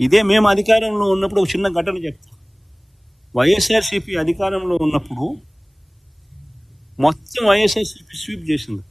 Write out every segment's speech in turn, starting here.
ఇదే మేము అధికారంలో ఉన్నప్పుడు ఒక చిన్న ఘటన చెప్తాం. వైఎస్ఆర్సీపీ అధికారంలో ఉన్నప్పుడు మొత్తం వైఎస్ఆర్సీపీ స్వీప్ చేసింది.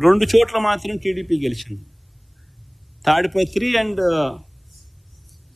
రెండు చోట్ల మాత్రం టీడీపీ గెలిచింది. తాడిపత్రి అండ్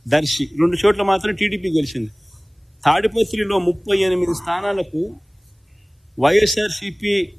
దర్శి రెండు చోట్ల మాత్రం టీడీపీ గెలిచింది. తాడిపత్రిలో ముప్పై ఎనిమిది స్థానాలకు వైఎస్ఆర్సీపీ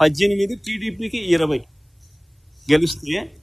పద్దెనిమిది టీడీపీకి ఇరవై. గెలిస్తే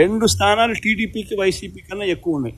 రెండు స్థానాలు టీడీపీకి వైసీపీ కన్నా ఎక్కువ ఉన్నాయి.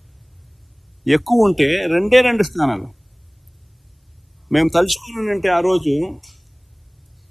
ఎక్కువ ఉంటే రెండే రెండు స్థానాలు. మేము తలుచుకుని ఉంటే ఆ రోజు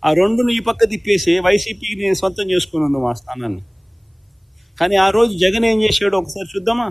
ఆ రెండును ఈ పక్క తిప్పేసి వైసీపీని సొంతం చేసుకుని ఉన్నాం ఆ స్థానాన్ని. కానీ ఆ రోజు జగన్ ఏం చేశాడో ఒకసారి చూద్దామా?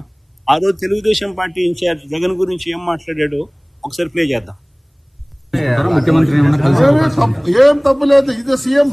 ఆ రోజు తెలుగుదేశం పార్టీ ఇన్ఛార్జ్ జగన్ గురించి ఏం మాట్లాడాడో ఒకసారి ప్లే చేద్దాం. ముఖ్యమంత్రి ఏం తప్పు లేదు. ఇది CM.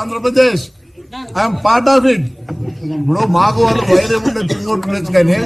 Andhra Pradesh. I'm part of it ఇప్పుడు మాకు వాళ్ళు వైర్ ఏముంటే తింగొట్టు ఉండొచ్చు కానీ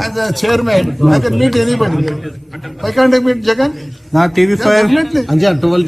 as chairman I can meet anybody I can't meet Jagan. నా టీవీ ఫైవ్. అంతే ట్వెల్వ్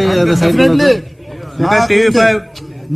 టీవీ ఫైవ్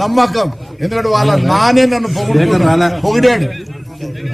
నమ్మకం. ఎందుకంటే వాళ్ళ నానే నన్ను జగన్ రాలే. పొగుడు పొగిడాడు.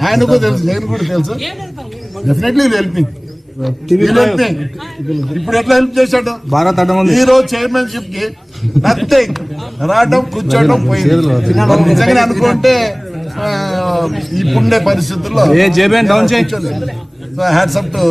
ఆయనకు తెలుసు నేను కూడా తెలుసు. డెఫినెట్లీ హెల్ప్ మీ టీవీ ఫైవ్ ఇప్పుడు ఎట్లా హెల్ప్ చేశాడు? భారత్ ఈ రోజు చైర్మన్షిప్కి నథింగ్ రావడం కూర్చోవడం పోయింది. నిజంగానే అనుకుంటే ఇప్పుడుండే పరిస్థితుల్లో. హ్యాట్స్ అప్ టు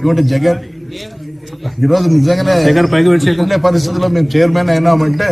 ఇవ్వండి జగన్ ఈ రోజు నిజంగానే. ఇప్పుడుండే పరిస్థితుల్లో మేము చైర్మన్ అయినామంటే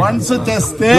ఫండ్స్ తెస్తే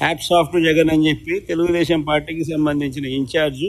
హ్యాప్స్ ఆఫ్ టు జగన్ అని చెప్పి తెలుగుదేశం పార్టీకి సంబంధించిన ఇన్ఛార్జ్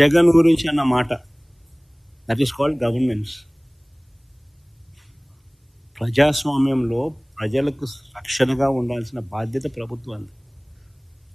జగన్ గురించి అన్న మాట. దట్ ఈస్ కాల్డ్ గవర్నెన్స్ ప్రజాస్వామ్యంలో ప్రజలకు రక్షణగా ఉండాల్సిన బాధ్యత ప్రభుత్వాన్ని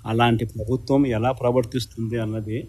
అలాంటి ప్రభుత్వం ఎలా ప్రవర్తిస్తుంది అన్నది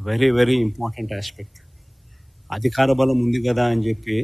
వెరీ వెరీ ఇంపార్టెంట్ ఆస్పెక్ట్ అధికార బలం ఉంది కదా అని చెప్పి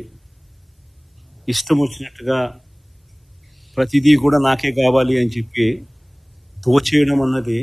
ఇష్టం వచ్చినట్టుగా ప్రతిదీ కూడా నాకే కావాలి అని చెప్పి దోచేయడం అన్నది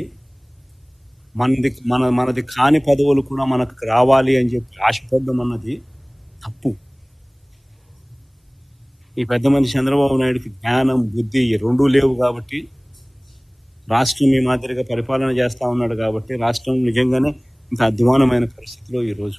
మనది మన మనది కాని పదవులు కూడా మనకు రావాలి అని చెప్పి ఆశపడడం అన్నది తప్పు. ఈ పెద్ద మనిషి చంద్రబాబు నాయుడుకి జ్ఞానం బుద్ధి రెండూ లేవు కాబట్టి రాష్ట్రం ఈ మాదిరిగా పరిపాలన చేస్తా ఉన్నాడు కాబట్టి రాష్ట్రం నిజంగానే ఇంత అధ్వానమైన పరిస్థితిలో ఈరోజు.